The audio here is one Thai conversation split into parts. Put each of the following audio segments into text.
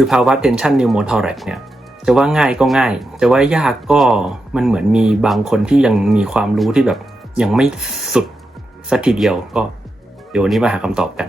คือภาวะ tension pneumothorax เนี่ยจะว่าง่ายก็ง่าย จะว่ายากก็มันเหมือนมีบางคนที่ยังมีความรู้ที่แบบยังไม่สุดสักทีเดียวก็เดี๋ยววันนี้มาหาคำตอบกัน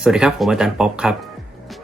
สวัสดีครับผมอาจารย์ป๊อปครับ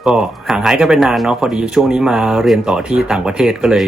ก็ห่างหายกันไปนานเนาะพอดีช่วงนี้มาเรียนต่อที่ต่างประเทศก็เลย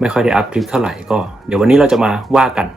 ไม่ค่อยได้อัพคลิปเท่าไหร่ก็ เดี๋ยววันนี้เราจะมาว่ากัน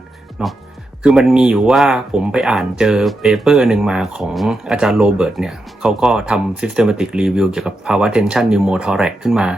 คือมันมีอยู่ว่าผมไปอ่านเจอเปเปอร์หนึ่งมาของอาจารย์โรเบิร์ตเนี่ยเขาก็ทำ systematic review เกี่ยวกับภาวะ tension pneumothorax ขึ้นมา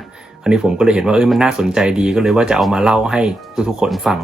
คราวนี้ผมก็เลยเห็นว่าเอ้ยมันน่าสนใจดีก็เลยว่าจะเอามาเล่าให้ทุกๆคนฟัง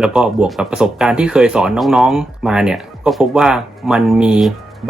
แล้วก็บวกกับประสบการณ์ที่เคยสอนน้องๆมาเนี่ย ก็พบว่ามันมี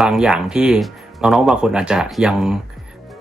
บางอย่างที่น้องๆบางคนอาจจะยัง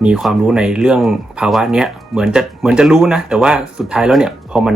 มีความรู้ในเรื่องภาวะเนี้ยเหมือนจะเหมือนจะรู้นะ แต่ว่าสุดท้ายแล้วเนี่ยพอมัน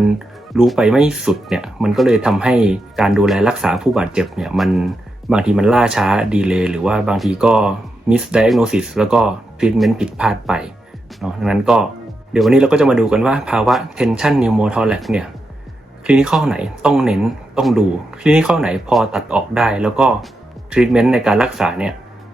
รู้ไปไม่สุดเนี่ยมันก็เลยทำให้การดูแลรักษาผู้บาดเจ็บเนี่ยมันบางทีมันล่าช้าดีเลยหรือว่าบางทีก็ misdiagnosis แล้วก็ treatment ผิดพลาดไปเนาะดังนั้นก็เดี๋ยววันนี้เราก็จะมาดูกันว่าภาวะ tension pneumothorax เนี่ยคลินิคอลไหนต้องเน้นต้องดูคลินิคอลไหนพอตัดออกได้ แล้วก็ทรีทเมนต์ในการรักษาเนี่ย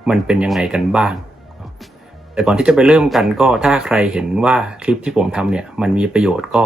มันเป็นยังไงกันบ้าง แต่ก่อนที่จะไปเริ่มกันก็ถ้าใครเห็นว่าคลิปที่ผมทำเนี่ยมันมีประโยชน์ก็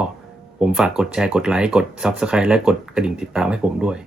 ผมฝากกดแชร์กดไลค์กด Subscribe และกดกระดิ่งติดตามให้ผมด้วย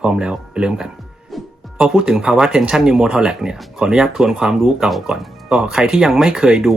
พร้อมแล้วไปเริ่มกัน พอพูดถึงภาวะ tension pneumothorax เนี่ยขออนุญาตทวนความรู้เก่าก่อน ก็ใครที่ยังไม่เคยดู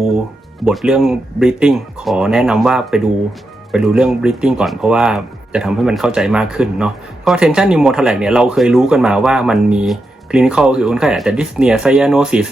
บทเรื่อง breathing ขอแนะนำว่าไปดูไปดูเรื่อง breathing ก่อนเพราะว่าจะทำให้มันเข้าใจมากขึ้นเนาะก็ tension pneumothorax เนี่ยเราเคยรู้กันมาว่ามันมี clinical คือคนไข้อาจจะ dyspnea cyanosis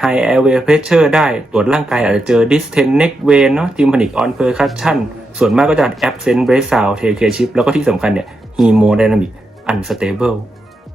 high airway pressure ได้ตรวจร่างกายอาจจะเจอ distend neck vein เนาะ tympanic on percussion ส่วนมากก็จะ absent breath sound t a k e shift แล้วก็ที่สำคัญเนี่ย hemodynamic unstable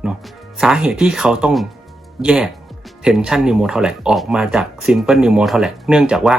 เนาะสาเหตุที่เขาต้องแยก tension pneumothorax ออกมาจาก simple pneumothorax เนื่องจากว่า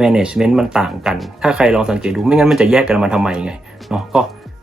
management มันต่างกัน ถ้าใครลองสังเกตดูไม่งั้นมันจะแยกกันมาทำไมไงเนาะก็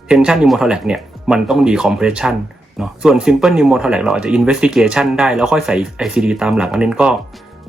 tension pneumothorax เนี่ยมันต้อง decompression เนาะส่วน simple pneumothorax เราอาจจะ investigation ได้แล้วค่อยใส่ ICD ตามหลังอันนั้นก็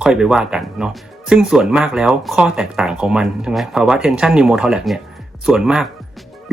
ค่อยไปว่ากันเนาะซึ่งส่วนมากแล้วข้อแตกต่างของมันใช่ไหมภาวะ tension pneumothorax เนี่ย ส่วนมาก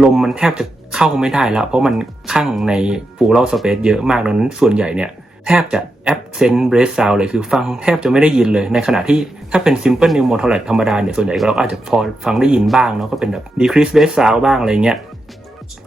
ลมมันแทบจะเข้าไม่ได้แล้ว เพราะมันข้างใน pleural space เยอะมากดังนั้นส่วนใหญ่เนี่ยแทบจะ absent breath sound เลยคือฟังแทบจะไม่ได้ยินเลย ในขณะที่ถ้าเป็น simple pneumothorax ธรรมดาเนี่ยส่วนใหญ่เราก็อาจจะพอฟังได้ยินบ้างเนาะก็เป็นแบบ decrease breath sound บ้างอะไรเงี้ย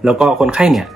แล้วก็คนไข้เนี่ย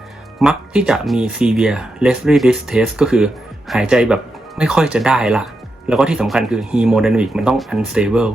มักที่จะมี severe respiratory distress ก็คือหายใจแบบไม่ค่อยจะได้ละ แล้วก็ที่สำคัญคือ hemodynamic มันต้อง unstable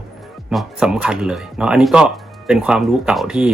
เนาะสำคัญเลยเนาะอันนี้ก็ เป็นความรู้เก่าที่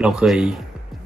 เราเคย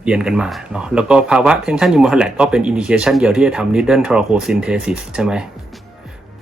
เรียนกันมาเนาะแล้วก็ภาวะ tension pneumothorax ก็เป็น indication เดียวที่จะทำ needle thoracosynthesis ใช่ไหม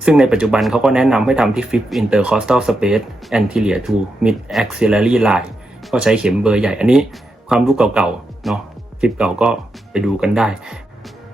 ซึ่งในปัจจุบันเขาก็แนะนำให้ทำที่ fifth intercostal space anterior to mid axillary line ก็ใช้เข็มเบอร์ใหญ่อันนี้ความรู้เก่าๆเนาะคลิปเก่าก็ไปดูกันได้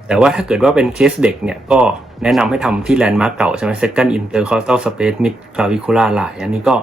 แต่ว่าถ้าเกิดว่าเป็นเคสเด็กเนี่ยก็แนะนำให้ทำที่แลนด์มาร์กเก่าใช่ไหม second intercostal space mid clavicular line อันนี้ก็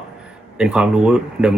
เป็นความรู้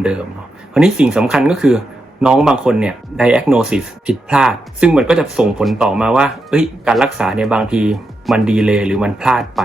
เดิมๆเนาะคราวนี้สิ่งสำคัญก็คือน้องบางคนเนี่ย diagnosis ผิดพลาด ซึ่งมันก็จะส่งผลต่อมาว่าเอ้ย การรักษาเนี่ยบางทีมันดีเลยหรือมันพลาดไป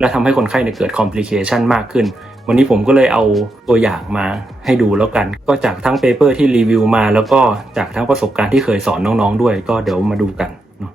แล้วทำให้คนไข้เนี่ยเกิด complication มากขึ้น วันนี้ผมก็เลยเอาตัวอย่างมาให้ดูแล้วกัน ก็จากทั้งเปเปอร์ที่รีวิวมา แล้วก็จากทั้งประสบการณ์ที่เคยสอนน้องๆด้วย ก็เดี๋ยวมาดูกันเนาะ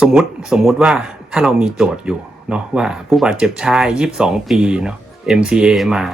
สมมติสมมุติว่าถ้าเรามีโจทย์อยู่เนาะว่าผู้บาดเจ็บชาย 22 ปีเนาะ MCA มา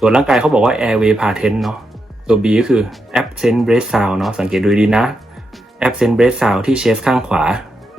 ตรวจร่างกายเขาบอกว่า airway patent เนาะตัว B ก็คือ absent breath sound เนาะสังเกตดูดีนะ absent breath sound ที่เชสข้างขวา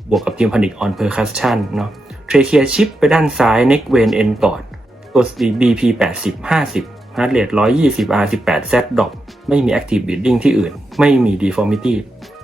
บวกกับ tympanic on percussion เนาะ trachea chip ไปด้านซ้าย neck vein end กอดตัว BP 80 50 heart rate 120 R 18 Z drop ไม่มี active bleeding ที่อื่น ไม่มี deformity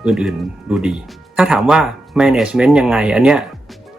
อื่นๆ ดูดี ถ้าถามว่า management ยังไง อันเนี้ย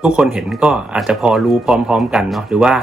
ทุกคนเห็นก็อาจจะพอรู้พร้อม ๆ กันเนาะหรือว่า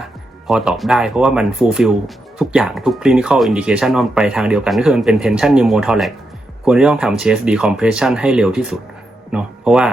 พอตอบได้เพราะว่ามัน fulfill ทุกอย่างทุก clinical indication มันไปทางเดียวกันก็คือมันเป็น tension pneumothorax ควรที่ต้องทำ chest decompression ให้เร็วที่สุดเนาะเพราะว่า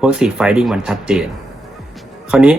positive finding มันชัดเจน คราวนี้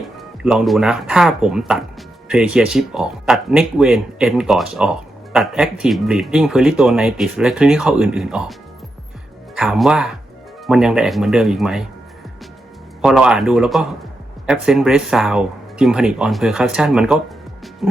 ลองดูนะ ถ้าผมตัด trachea chip ออก ตัด neck vein end gauge ออก ตัด active bleeding peritonitis และ clinical อื่น ๆ ออก ถามว่ามันยังแดกเหมือนเดิมอีกไหม พอเราอ่านดูแล้วก็ absent breath sound tympanic on percussion มันก็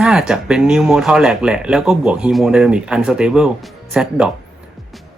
น่าจะเป็น pneumothorax แหละ แล้วก็บวก hemodynamic unstable z dot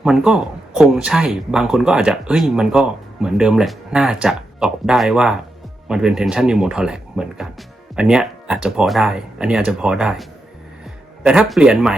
มันก็คงใช่บางคนก็อาจจะ เอ้ย มันก็เหมือนเดิมแหละ น่าจะตอบได้ว่ามันเป็น tension pneumothorax เหมือนกัน อันเนี้ยอาจจะพอได้ อันนี้อาจจะพอได้ แต่ถ้าเปลี่ยนใหม่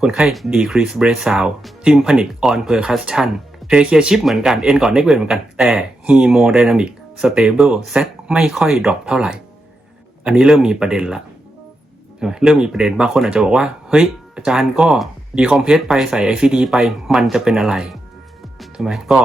คนไข้ decrease breath sound tympanic on percussion t r a c e a chip เหมือนกัน end ก่อน neck vein เหมือนกัน แต่ hemodynamic stable set ไม่ค่อยดรอปเท่าไหร่ อันนี้เริ่มมีประเด็นละ เริ่มมีประเด็นบางคนอาจจะบอกว่า เฮ้ย อาจารย์ก็ดีคอมเพรสไปใส่ ICD ไปมันจะเป็นอะไรใช่ไหมก็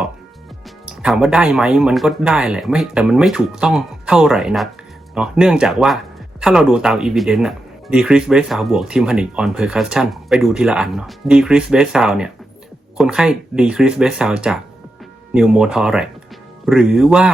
ถามว่าได้ไหมมันก็ได้แหละไม่แต่มันไม่ถูกต้องเท่าไหร่นักเนาะเนื่องจากว่าถ้าเราดูตาม evidence อะ decrease breath sound บวก tympanic on percussion ไปดูทีละอันเนาะ decrease breath sound เนี่ยคนไข้ decrease breath sound จาก pneumothorax หรือว่า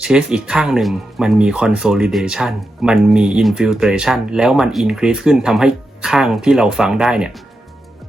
เชสอีกข้างหนึ่งมันมี consolidation มันมี infiltration แล้วมัน increase ขึ้นทำให้ข้างที่เราฟังได้เนี่ย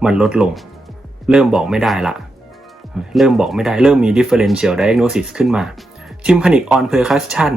มันลดลง เริ่มบอกไม่ได้ละ เริ่มบอกไม่ได้ เริ่มมี differential diagnosis ขึ้นมา tympanic on percussion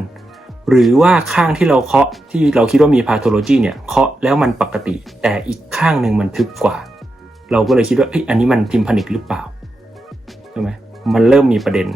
หรือว่าข้างที่เราเคาะที่เราคิดว่ามี pathology เนี่ยเคาะแล้วมันปกติ แต่อีกข้างหนึ่งมันทึบกว่า เราก็เลยคิดว่าเอ้ยอันนี้มัน tympanic หรือเปล่าใช่ไหมมันเริ่มมีประเด็น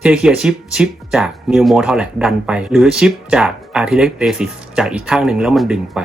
เทเคียชิปชิปจากนิวโมทอแลกดันไป หรือชิปจากอาร์ทิเล็กเตซิสจากอีกข้างหนึ่งแล้วมันดึงไป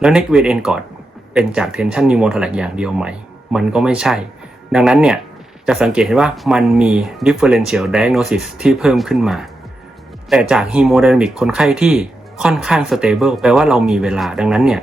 แล้วเน็กเวนเอนกอดเป็นจากเทนชันนิวโมทอแลกอย่างเดียวไหม มันก็ไม่ใช่ ดังนั้นเนี่ยจะสังเกตเห็นว่ามันมี differential diagnosis ที่เพิ่มขึ้นมา แต่จาก hemodynamic คนไข้ที่ค่อนข้าง stable แปลว่าเรามีเวลาดังนั้นเนี่ย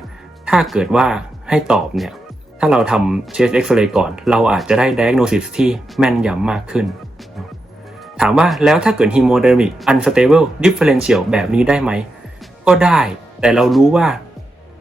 ถ้าเกิดว่าให้ตอบเนี่ยถ้าเราทำ chest x-ray ก่อน เราอาจจะได้ diagnosis ที่แม่นยำมากขึ้น ถามว่าแล้วถ้าเกิด hemodynamic unstable differential แบบนี้ได้ไหม ก็ได้ แต่เรารู้ว่า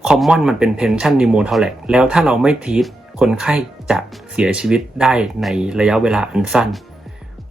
common มันเป็น tension pneumothorax แล้วถ้าเราไม่ทีทคนไข้จะเสียชีวิตได้ในระยะเวลาอันสั้น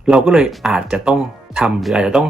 เราก็เลยอาจจะต้องทำหรืออาจจะต้อง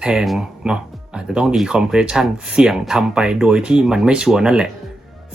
แทงเนาะอาจจะต้อง decompression เสี่ยงทำไปโดยที่มันไม่ชัวร์นั่นแหละ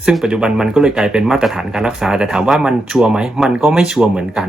ซึ่งปัจจุบันมันก็เลยกลายเป็นมาตรฐานการรักษา แต่ถามว่ามันชัวร์ไหม มันก็ไม่ชัวร์เหมือนกัน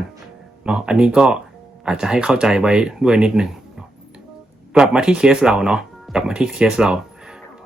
เนาะอันนี้ก็ อาจจะให้เข้าใจไว้ด้วยนิดหนึ่งกลับมาที่เคสเราเนาะกลับมาที่เคสเรา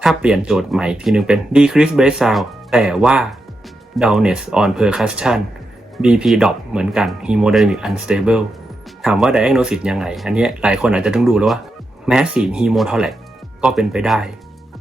ถ้าเปลี่ยนโจทย์ใหม่ทีหนึงเป็น decrease breath sound แต่ว่า dullness on percussion BP drop เหมือนกัน hemodynamic unstable ถามว่า diagnosis ยังไง อันนี้หลายคนอาจจะต้องดูแล้วว่า massive hemothorax ก็เป็นไปได้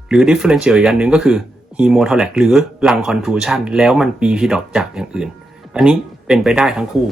หรือ differential อีกอันหนึ่งก็คือ hemothorax หรือ lung contusion แล้วมัน BP drop จากอย่างอื่น อันนี้เป็นไปได้ทั้งคู่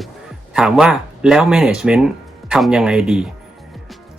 ถามว่าแล้ว management ทำยังไงดี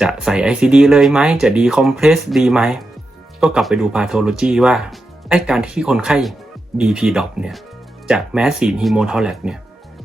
จะใส่ ICD เลยไหม จะ decompress ดีไหม ก็กลับไปดู pathology ว่าไอการที่คนไข้ BP drop เนี่ย จาก massive hemothorax เนี่ย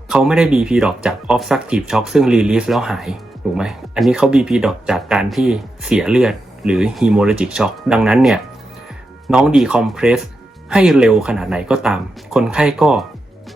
เขาไม่ได้ BP drop จาก obstructive shock ซึ่ง release แล้วหาย ถูกไหม อันนี้เขา BP drop จากการที่เสียเลือดหรือ hemorrhagic shock ดังนั้นเนี่ยน้อง decompress ให้เร็วขนาดไหนก็ตาม คนไข้ก็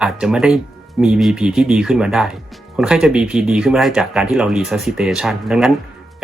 อาจจะไม่ได้มี BP ที่ดีขึ้นมาได้ คนไข้จะ BP ดีขึ้นมาได้จากการที่เรา resuscitation ดังนั้น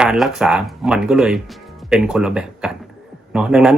การรักษามันก็เลยเป็นคนละแบบกันเนาะดังนั้น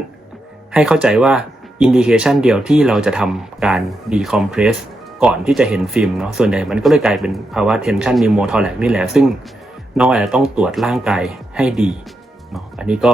ให้เข้าใจว่าอินดิเคชันเดียวที่เราจะทำการ decompress ก่อนที่จะเห็นฟิล์มเนาะส่วนใหญ่มันก็เลยกลายเป็นภาวะ tension pneumothorax นี่แหละ ซึ่งน้องอาจจะต้องตรวจร่างกายให้ดีเนาะอันนี้ก็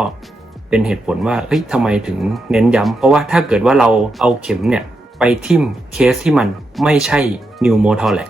เป็นเหตุผลว่าเฮ้ยทำไมถึงเน้นย้ำเพราะว่าถ้าเกิดว่าเราเอาเข็มเนี่ยไปทิ่มเคสที่มันไม่ใช่ pneumothorax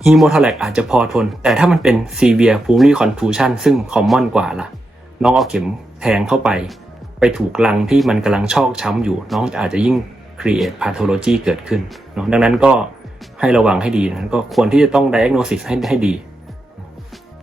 นาะ pneumothorax อาจจะพอทน แต่ถ้ามันเป็น severe pulmonary contusion ซึ่ง common กว่าล่ะ น้องเอาเข็มแทงเข้าไป ไปถูกรังที่มันกำลังชอกช้ำอยู่ น้องอาจจะยิ่ง create pathology เกิดขึ้นเนาะดังนั้นก็ให้ระวังให้ดีนะก็ควรที่จะต้อง diagnosis ให้ให้ดี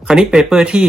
คราวนี้ paper ที่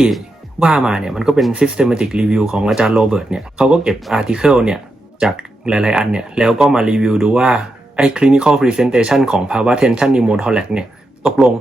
ว่ามาเนี่ยมันก็เป็น systematic review ของอาจารย์โรเบิร์ตเนี่ยเขาก็เก็บ article เนี่ยจากหลาย ๆ อันเนี่ยแล้วก็มารีวิวดูว่าไอ้ clinical presentation ของภาวะ tension pneumothorax เนี่ย ตกลง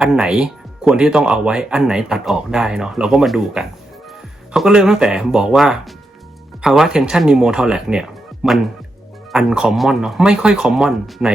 อันไหนควรที่ต้องเอาไว้อันไหนตัดออกได้เนาะเราก็มาดูกัน เขาก็เริ่มตั้งแต่บอกว่าภาวะ tension pneumothorax เนี่ย มัน uncommon เนาะไม่ค่อย common ใน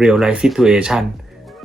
real life situation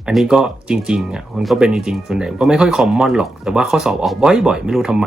อันนี้ก็จริงๆอะมันก็เป็นจริงๆส่วนใหญ่ก็ไม่ค่อย common หรอก แต่ว่าข้อสอบออกบ่อยๆ ไม่รู้ทำไม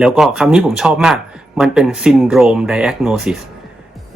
แล้วก็คำนี้ผมชอบมาก มันเป็น syndrome diagnosis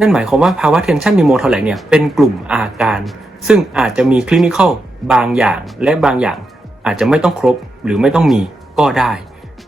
นั่นหมายความว่าภาวะ tension pneumothorax เนี่ยเป็นกลุ่มอาการ ซึ่งอาจจะมี clinical บางอย่างและบางอย่างอาจจะไม่ต้องครบหรือไม่ต้องมีก็ได้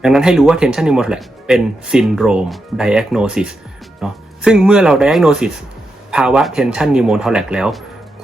ดังนั้นให้รู้ว่า tension pneumothorax เป็น syndrome diagnosis เนาะซึ่งเมื่อเรา diagnosis ภาวะ tension pneumothorax แล้ว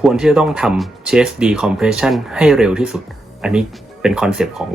ควรที่จะต้องทำ chest decompression ให้เร็วที่สุด อันนี้เป็นคอนเซปต์ของ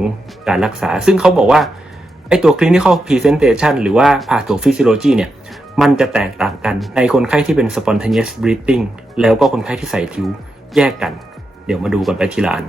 การรักษา ซึ่งเขาบอกว่าไอตัว clinical presentation หรือว่า pathophysiology เนี่ยมันจะแตกต่างกันในคนไข้ที่เป็น spontaneous breathing แล้วก็คนไข้ที่ใส่ทิวแยกกัน เดี๋ยวมาดูกันไปทีละอัน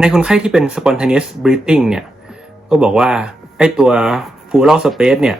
ในคนไข้ที่เป็น spontaneous breathing เนี่ย ก็บอกว่า ไอตัว pleural space เนี่ย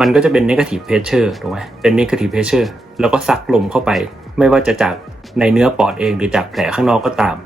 มันก็จะเป็น negative pressure ถูกไหมเป็น negative pressure แล้วก็ซักลมเข้าไป ไม่ว่าจะจากในเนื้อปอดเองหรือจากแผลข้างนอกก็ตาม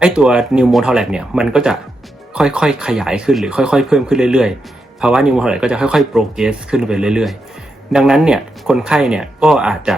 ไอตัว pneumothorax เนี่ย มันก็จะค่อยๆ ขยายขึ้นหรือค่อยๆ เพิ่มขึ้นเรื่อยๆ ภาวะ pneumothorax ก็จะค่อยๆ progress ขึ้นไปเรื่อยๆ ดังนั้นเนี่ย คนไข้เนี่ย ก็อาจจะ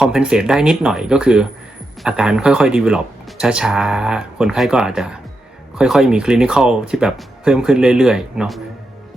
compensate ได้นิดหน่อยก็คือ อาการค่อยๆ develop ช้าๆ คนไข้ก็อาจจะค่อยๆ มี clinical ที่แบบเพิ่มขึ้นเรื่อยๆเนาะ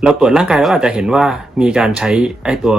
เราตรวจร่างกายเราอาจจะเห็นว่ามีการใช้ไอตัว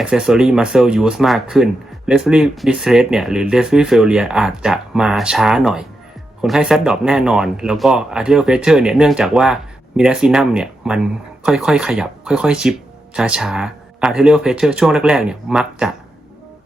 accessory muscle use มากขึ้น respiratory distress เนี่ยหรือ respiratory failure อาจจะมาช้าหน่อย คนไข้ set drop แน่นอน แล้วก็ arterial pressure เนี่ยเนื่องจากว่า midazinum เนี่ยมันค่อยๆ ขยับ ค่อยๆ ชิปช้าๆ arterial pressure ช่วงแรกๆ เนี่ยมักจะ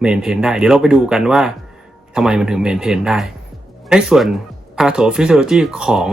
maintain ได้ เดี๋ยวเราไปดูกันว่า ทำไมมันถึง maintain ได้ ในส่วน pathophysiology ของ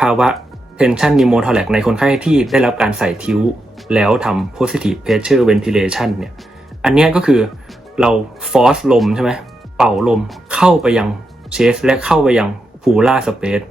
ภาวะ tension pneumothorax ในคนไข้ที่ได้รับการใส่ทิวแล้วทำ positive pressure ventilation เนี่ย อันนี้ก็คือเรา force ลมใช่ไหมเป่าลมเข้าไปยัง chest และเข้าไปยัง pleural space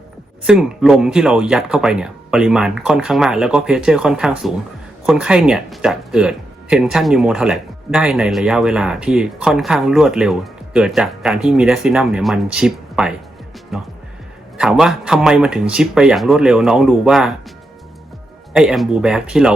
ซึ่งลมที่เรายัดเข้าไปเนี่ย ปริมาณค่อนข้างมาก แล้วก็ pressure ค่อนข้างสูง คนไข้เนี่ยจะเกิด tension pneumothorax ได้ในระยะเวลาที่ค่อนข้างรวดเร็ว เกิดจากการที่มีเดซินัมเนี่ยมันชิปไปเนาะถามว่าทำไมมันถึงชิปไปอย่างรวดเร็วน้องดูว่าไอแอมบูแบ็กที่เรา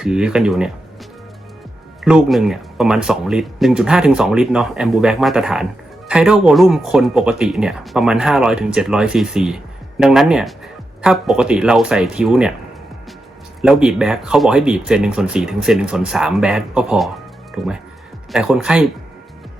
ถือกันอยู่เนี่ย ลูกหนึ่งเนี่ยประมาณ 2 ลิตร 1.5ถึง2ลิตรเนาะแอมบูแบ็กมาตรฐานไทด a l วอลลุ่มคนปกติเนี่ยประมาณ 500ถึง700ซีซีดังนั้นเนี่ยถ้าปกติเราใส่ทิวเนี่ยแล้วบีบแบ็กเขาบอกให้บีบเซนหนึ่งส่วนสี่ถึงเซนหนึ่งส่วนสามแบ็กก็พอถูกไหมแต่คนไข้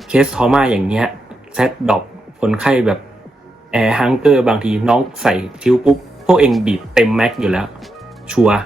เคสทอมาอย่างเงี้ยแซดดอกคนไข้แบบแอร์ฮังเกอร์บางทีน้องใส่ทิ้วปุ๊บ พวกเองบีบเต็มแม็กอยู่แล้ว ชัวร์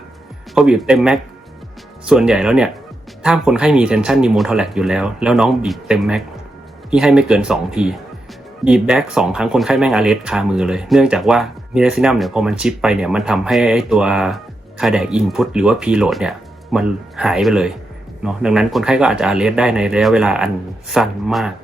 พอบีบเต็มแม็กส่วนใหญ่แล้วเนี่ย ถ้าคนไข้มีเทนชันนิโมทอแลกอยู่แล้ว แล้วน้องบีบเต็มแม็กที่ให้ไม่เกิน 2 ทีบีบแบ็กสองครั้งคนไข้แม่งอาเลสคามือเลย เนื่องจากว่ามิเดซินัมเนี่ยพอมันชิปไปเนี่ยมันทำให้ไอตัวคาแดกอินพุตหรือว่าพีโหลดเนี่ยมันหายไปเลย เนาะดังนั้นคนไข้ก็อาจจะอาเลสได้ในระยะเวลาอันสั้นมาก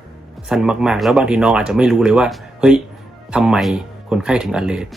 สั้นมาก ๆ แล้วบางทีน้องอาจจะไม่รู้เลยว่า เฮ้ยทำไมคนไข้ถึงอาเลส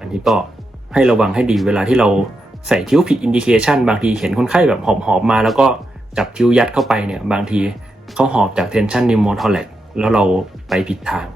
อันนี้ก็ให้ระวังให้ดีเวลาที่เราใส่ทิ้วผิดอินดิเคชันบางทีเห็นคนไข้แบบหอบๆมา แล้วก็จับทิ้วยัดเข้าไปเนี่ย บางทีเขาหอบจากเทนชันนิโมทอแลกแล้วเราไปผิดทาง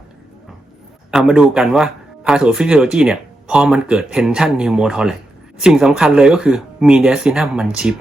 เอามาดูกันว่าพาโ o ฟิสิโลจีเนี่ย พอมันเกิดเทนชันนิโมทอแลกสิ่งสำคัญเลยก็คือมีเดซินัมมันชิป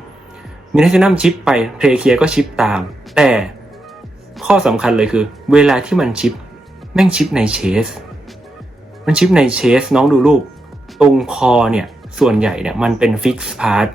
มีเดซินัมชิปไปเทเคียก็ชิปตาม แต่ข้อสำคัญเลยคือ เวลาที่มันชิป แม่งชิปในเชส มันชิปในเชส น้องดูรูป ตรงคอเนี่ย ส่วนใหญ่เนี่ยมันเป็นฟิกซ์พาร์ท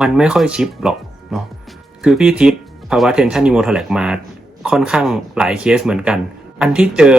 มันไม่ค่อยชิปหรอกเนาะคือพี่ทิศภาวะเทนชันนิโมทอแลกมาค่อนข้างหลายเคสเหมือนกัน อันที่เจอ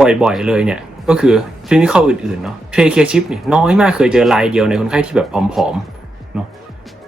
บ่อยๆเลยเนี่ย ก็คือคลินิคอลอื่นๆเนาะเทรเคชิปเนี่ยน้อยมากเคยเจอรายเดียวในคนไข้ที่แบบผอมๆ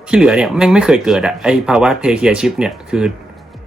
ที่เหลือเนี่ยแม่งไม่เคยเกิดอะไอภาวะเทเคียชิปเนี่ยคือ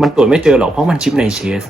มันตรวจไม่เจอหรอกเพราะมันชิปในเชส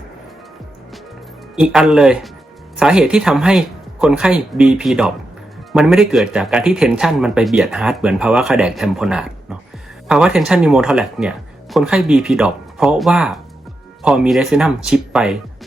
อีกอันเลย สาเหตุที่ทำให้คนไข้ BP ดรอปมันไม่ได้เกิดจากการที่เทนชันมันไปเบียดฮาร์ดเหมือนภาวะคาแดกเทมโพนาดเนาะภาวะเทนชันนิโมทอแลกเนี่ยคนไข้ BP ดรอปเพราะว่าพอมีเรซินัมชิปไป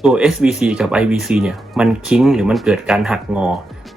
ตัว SVC กับ IVC เนี่ยมันคิงหรือมันเกิดการหักงอ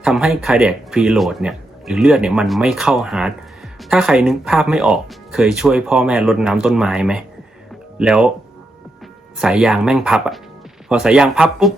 ทำให้คาแดกพรีโหลดเนี่ยหรือเลือดเนี่ยมันไม่เข้าฮาร์ด ถ้าใครนึกภาพไม่ออก เคยช่วยพ่อแม่รดน้ำต้นไม้ไหม แล้วสายยางแม่งพับอะพอสายยางพับปุ๊บ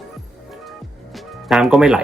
น้ำก็ไม่ไหล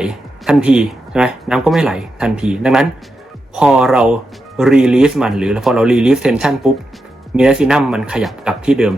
ทันทีใช่ไหมน้ำก็ไม่ไหลทันที ดังนั้น พอเรา release มันหรือพอเรา release tension ปุ๊บมีเดซินัมมันขยับกลับที่เดิม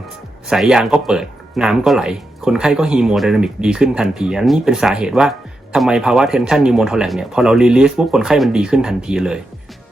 สายยางก็เปิด น้ำก็ไหล คนไข้ก็ฮีโมไดนามิกดีขึ้นทันที อันนี้เป็นสาเหตุว่าทำไมภาวะ tension pneumothorax เนี่ยพอเรา release ปุ๊บคนไข้มันดีขึ้นทันทีเลย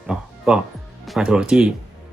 เนาะก็ pathology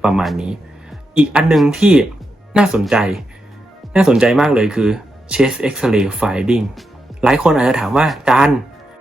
ประมาณนี้ อีกอันนึงที่น่าสนใจ น่าสนใจมากเลยคือ chest x-ray finding หลายคนอาจจะถามว่าจาน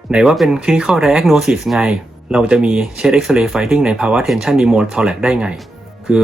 ไหนว่าเป็น clinical diagnosis ไง เราจะมี chest x-ray finding ในภาวะ tension pneumothorax ได้ไง คือ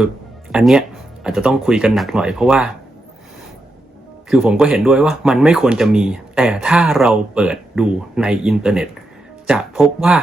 อันเนี้ยอาจจะต้องคุยกันหนักหน่อยเพราะว่า คือผมก็เห็นด้วยว่ามันไม่ควรจะมี แต่ถ้าเราเปิดดูในอินเทอร์เน็ต จะพบว่า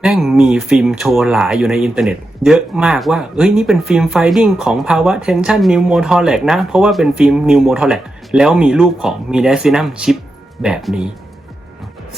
แม่งมีฟิล์มโชว์หลายอยู่ในอินเทอร์เน็ต เยอะมากว่าเอ้ยนี่เป็นฟิล์มไฟดิ้งของภาวะ tension new m o t o l a c นะ เพราะว่าเป็นฟิล์ม new m o t o l a c แล้วมีรูปของ m i d a c i n u m chip แบบนี้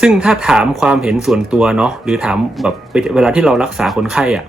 ซึ่งถ้าถามความเห็นส่วนตัวเนาะหรือถามแบบเวลาที่เรารักษาคนไข้อะ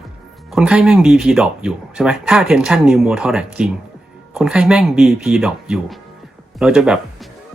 คนไข้แม่ง BP ดรอปอยู่ใช่ไหมถ้า tension new m o t o l a c จริง คนไข้แม่ง BP ดรอปอยู่ เราจะแบบ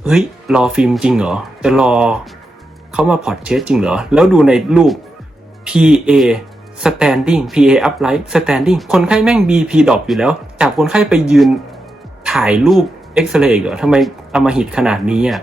เฮ้ยรอฟิล์มจริงเหรอจะรอเขามาพอร์ตเชสจริงเหรอแล้วดูในรูป PA standing PA upright standing คนไข้แม่ง BP ดรอปอยู่แล้ว จับคนไข้ไปยืนถ่ายรูปเอ็กซเรย์เหรอทำไมเอามาหิดขนาดนี้อะ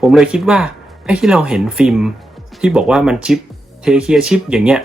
ผมเลยคิดว่า ไอ้ที่เราเห็นฟิล์ม ที่บอกว่ามันชิปเทเคียชิปอย่างเงี้ย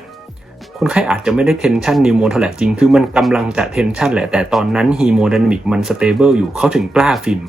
คนไข้อาจจะไม่ได้เทนชันนิวโมเท่าไหร่จริง คือมันกำลังจะเทนชันแหละ แต่ตอนนั้นฮีโมไดนามิกมันสเตเบิลอยู่เขาถึงกล้าฟิล์ม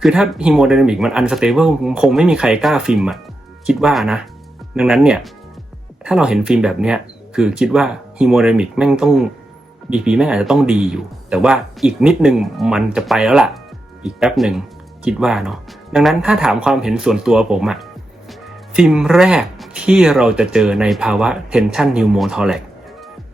คือถ้าฮีโมไดนามิกมันอันสเตเบิลคงไม่มีใครกล้าฟิล์มอะ คิดว่านะ ดังนั้นเนี่ย ถ้าเราเห็นฟิล์มแบบเนี้ยคือคิดว่าฮีโมไดมิกแม่งต้อง BP แม่งอาจจะต้องดีอยู่ แต่ว่าอีกนิดนึงมันจะไปแล้วล่ะ อีกแป๊บหนึ่งคิดว่าเนาะดังนั้นถ้าถามความเห็นส่วนตัวผมอะฟิล์มแรกที่เราจะเจอในภาวะ tension pneumothorax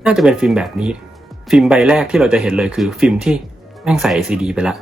น่าจะเป็นฟิล์มแบบนี้ ฟิล์มใบแรกที่เราจะเห็นเลยคือฟิล์มที่แม่งใส่ CD ไปละ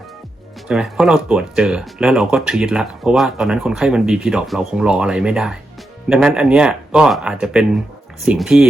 ใช่ไหมเพราะเราตรวจเจอแล้วเราก็ทรีตละเพราะว่าตอนนั้นคนไข้มัน BP ดรอปเราคงรออะไรไม่ได้ ดังนั้นอันเนี้ยก็อาจจะเป็นสิ่งที่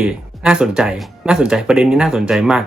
น่าสนใจ น่าสนใจประเด็นนี้น่าสนใจมาก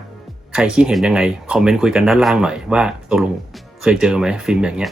ใครคิดเห็นยังไง คอมเมนต์คุยกันด้านล่างหน่อยว่าตกลงเคยเจอไหมฟิล์มอย่างเงี้ย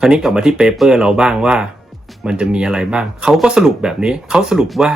คราวนี้กลับมาที่เปเปอร์เราบ้างว่า มันจะมีอะไรบ้าง เขาก็สรุปแบบนี้ เขาสรุปว่า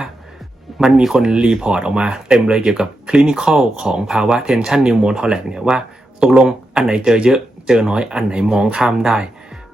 มันมีคนรีพอร์ตออกมา เต็มเลยเกี่ยวกับคลินิคอลของภาวะ tension pneumothorax เนี่ยว่าตกลงอันไหนเจอเยอะ เจอน้อยอันไหนมองข้ามได้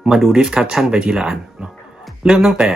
มาดูดิสคัชชันไปทีละอันเนาะเริ่มตั้งแต่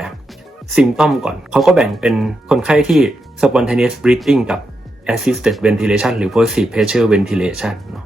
ซิมตอมก่อน เขาก็แบ่งเป็นคนไข้ที่ spontaneous breathing กับ assisted ventilation หรือ positive pressure ventilation เนาะ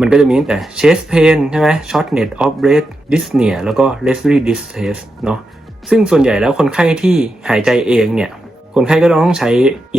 มันก็จะมีตั้งแต่ chest pain ใช่ไหม shortness of breath dyspnea แล้วก็ respiratory distress เนาะซึ่งส่วนใหญ่แล้วคนไข้ที่หายใจเองเนี่ย คนไข้ก็ต้องใช้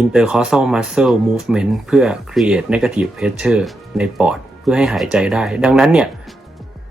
intercostal muscle movement เพื่อ create negative pressure ในปอดเพื่อให้หายใจได้ ดังนั้นเนี่ย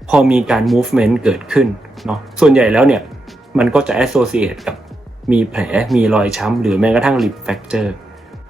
พอมีการ movement เกิดขึ้นเนาะส่วนใหญ่แล้วเนี่ย มันก็จะ associate กับ มีแผลมีรอยช้ำ หรือแม้กระทั่ง lip fracture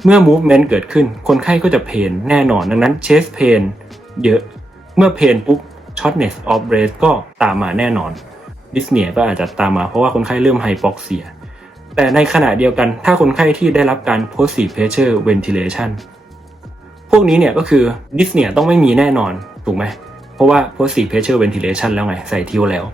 เมื่อ movement เกิดขึ้น คนไข้ก็จะเพนแน่นอน ดังนั้น chest pain เยอะ เมื่อเพนปุ๊บ shortness of breath ก็ตามมาแน่นอน dyspnea ก็อาจจะตามมาเพราะว่าคนไข้เริ่ม hypoxia แต่ในขณะเดียวกัน ถ้าคนไข้ที่ได้รับการ positive pressure ventilation พวกนี้เนี่ยก็คือ dyspnea ต้องไม่มีแน่นอน ถูกไหม เพราะว่า positive pressure ventilation แล้วไง ใส่ทิวแล้ว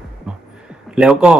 แล้วก็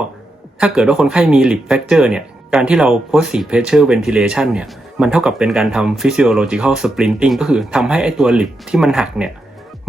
ถ้าเกิดว่าคนไข้มี lip fracture เนี่ย การที่เรา positive pressure ventilation เนี่ย มันเท่ากับเป็นการทำ physiological splinting ก็คือทำให้ไอตัว lip ที่มันหักเนี่ย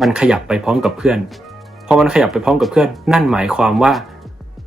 มันขยับไปพร้อมกับเพื่อน พอมันขยับไปพร้อมกับเพื่อน นั่นหมายความว่า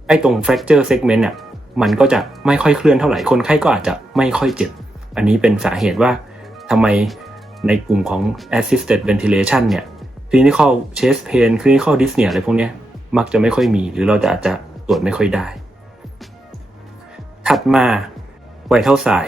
ไอตรง fracture segment เนี่ย มันก็จะไม่ค่อยเคลื่อนเท่าไหร่ คนไข้ก็อาจจะไม่ค่อยเจ็บ อันนี้เป็นสาเหตุว่าทำไมในกลุ่มของ assisted ventilation เนี่ย clinical chest pain clinical dyspnea อะไรพวกเนี้ยมักจะไม่ค่อยมี หรือเราจะอาจจะตรวจไม่ค่อยได้ มาไวเท่าสาย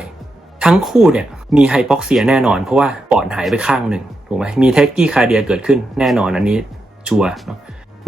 ทั้งคู่เนี่ยมีไฮปอกเซียแน่นอน เพราะว่าปอดหายไปข้างหนึ่งถูกไหมมีเทคกี้คาเดียเกิดขึ้นแน่นอนอันนี้ชัวร์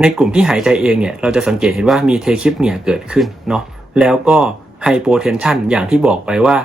ในกลุ่มที่หายใจเองเนี่ยเราจะสังเกตเห็นว่ามีเทคิปเนี่ยเกิดขึ้นเนาะแล้วก็ไฮโปเทนชันอย่างที่บอกไปว่า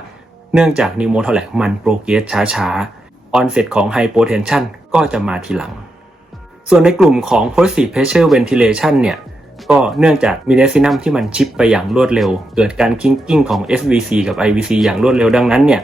เนื่องจากนิวโมทอแลกมันโปรเกสช้าๆออนเซตของไฮโปเทนชันก็จะมาทีหลัง ส่วนในกลุ่มของ positive pressure ventilation เนี่ย ก็เนื่องจากมีเนซินัมที่มันชิปไปอย่างรวดเร็ว เกิดการคิงกิ้งของ SVC กับ IVC อย่างรวดเร็วดังนั้นเนี่ย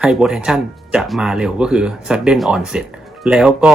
ไฮโปเทนชันจะมาเร็วก็คือ sudden onset แล้วก็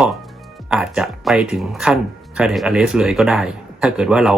อาจจะไปถึงขั้น cardiac arrest เลยก็ได้ ถ้าเกิดว่าเรา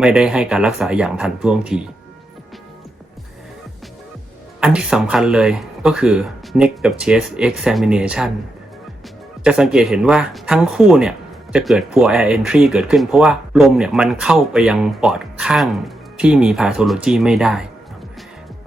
ไม่ได้ให้การรักษาอย่างทันท่วงที อันที่สำคัญเลยก็คือ neck กับ chest examination จะสังเกตเห็นว่าทั้งคู่เนี่ย จะเกิด poor air entry เกิดขึ้น เพราะว่าลมเนี่ยมันเข้าไปยังปอดข้างที่มี pathology ไม่ได้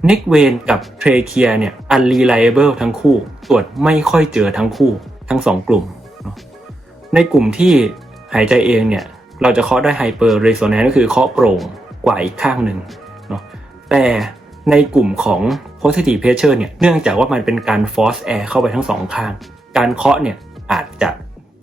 neck vein กับ trachea เนี่ย unreliable ทั้งคู่ ตรวจไม่ค่อยเจอทั้งคู่ทั้งสองกลุ่ม ในกลุ่มที่หายใจเองเนี่ยเราจะเคาะได้ hyper resonance ก็คือเคาะโปร่งกว่าอีกข้างหนึ่งเนาะแต่ในกลุ่มของ positive pressure เนี่ยเนื่องจากว่ามันเป็นการ force air เข้าไปทั้งสองข้าง การเคาะเนี่ยอาจจะ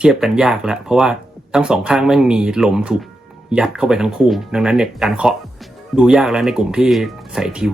เทียบกันยากแล้วเพราะว่าทั้งสองข้างแม่งมีลมถูกยัดเข้าไปทั้งคู่ ดังนั้นเนี่ยการเคาะดูยากแล้วในกลุ่มที่ใส่ทิว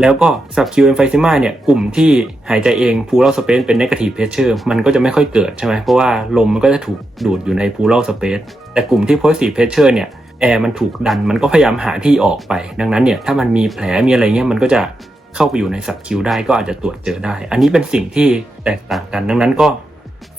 แล้วก็ subq emphysema เนี่ยกลุ่มที่หายใจเอง pleural space เป็น negative pressure มันก็จะไม่ค่อยเกิดใช่ไหมเพราะว่าลมมันก็จะถูกดูดอยู่ใน pleural space แต่กลุ่มที่ positive pressure เนี่ยแอร์มันถูกดันมันก็พยายามหาที่ออกไป ดังนั้นเนี่ยถ้ามันมีแผลมีอะไรเงี้ยมันก็จะเข้าไปอยู่ใน subq ได้ก็อาจจะตรวจเจอได้ อันนี้เป็นสิ่งที่แตกต่างกัน ดังนั้นก็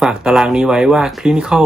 ฝากตารางนี้ไว้ว่า clinical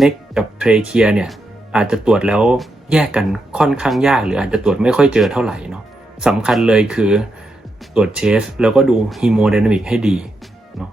neck กับ trachea เนี่ย อาจจะตรวจแล้วแยกกันค่อนข้างยาก หรืออาจจะตรวจไม่ค่อยเจอเท่าไหร่เนาะสำคัญเลยคือตรวจเชส แล้วก็ดูฮีโมไดนามิกให้ดีเนาะ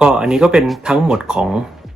ก็อันนี้ก็เป็นทั้งหมดของ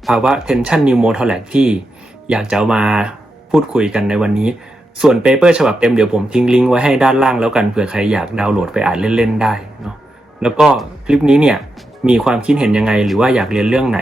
ภาวะ tension pneumothorax ที่อยากจะามาพูดคุยกันในวันนี้ ส่วนเปเปอร์ฉบับเต็มเดี๋ยวผมทิ้งลิงก์ไว้ให้ด้านล่างแล้วกันเผื่อใครอยากดาวน์โหลดไปอ่านเล่นๆได้เนาะแล้วก็คลิปนี้เนี่ย มีความคิดเห็นยังไง หรือว่าอยากเรียนเรื่องไหน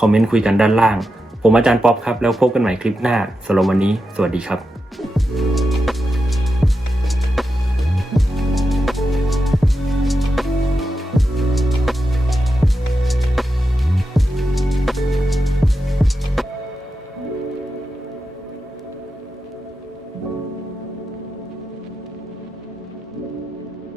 คอมเมนต์คุยกันด้านล่าง ผมอาจารย์ป๊อปครับ แล้วพบกันใหม่คลิปหน้าสำหรับวันนี้ สวัสดีครับ